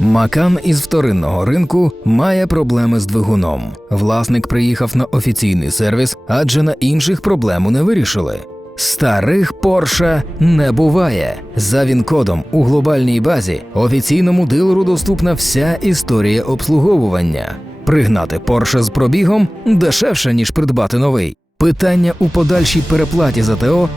Макан із вторинного ринку має проблеми з двигуном. Власник приїхав на офіційний сервіс, адже на інших проблему не вирішили. Старих Порша не буває. За він-кодом у глобальній базі офіційному дилеру доступна вся історія обслуговування. Пригнати Порше з пробігом дешевше, ніж придбати новий. Питання у подальшій переплаті за ТО,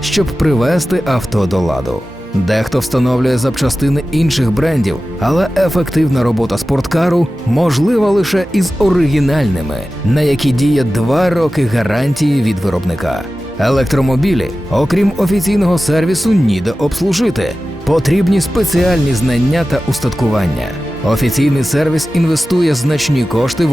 щоб привести авто до ладу. Дехто встановлює запчастини інших брендів, але ефективна робота спорткару можлива лише із оригінальними, на які діє 2 роки гарантії від виробника. Електромобілі, окрім офіційного сервісу, ніде обслужити. Потрібні спеціальні знання та устаткування. Офіційний сервіс інвестує значні кошти в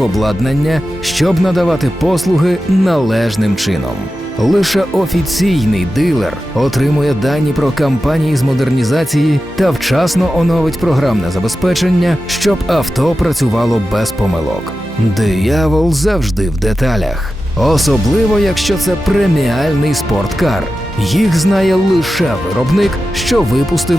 обладнання, щоб надавати послуги належним чином. Лише офіційний дилер отримує дані про кампанії з модернізації та вчасно оновить програмне забезпечення, щоб авто працювало без помилок. Диявол завжди в деталях, особливо якщо це преміальний спорткар. Їх знає лише виробник, що випустив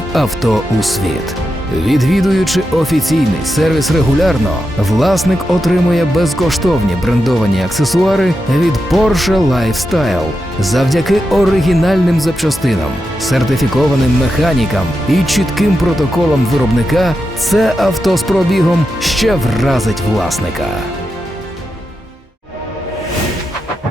авто у світ. Відвідуючи офіційний сервіс регулярно, власник отримує безкоштовні брендовані аксесуари від Porsche Lifestyle завдяки оригінальним запчастинам, сертифікованим механікам і чітким протоколам виробника. Це авто з пробігом ще вразить власника.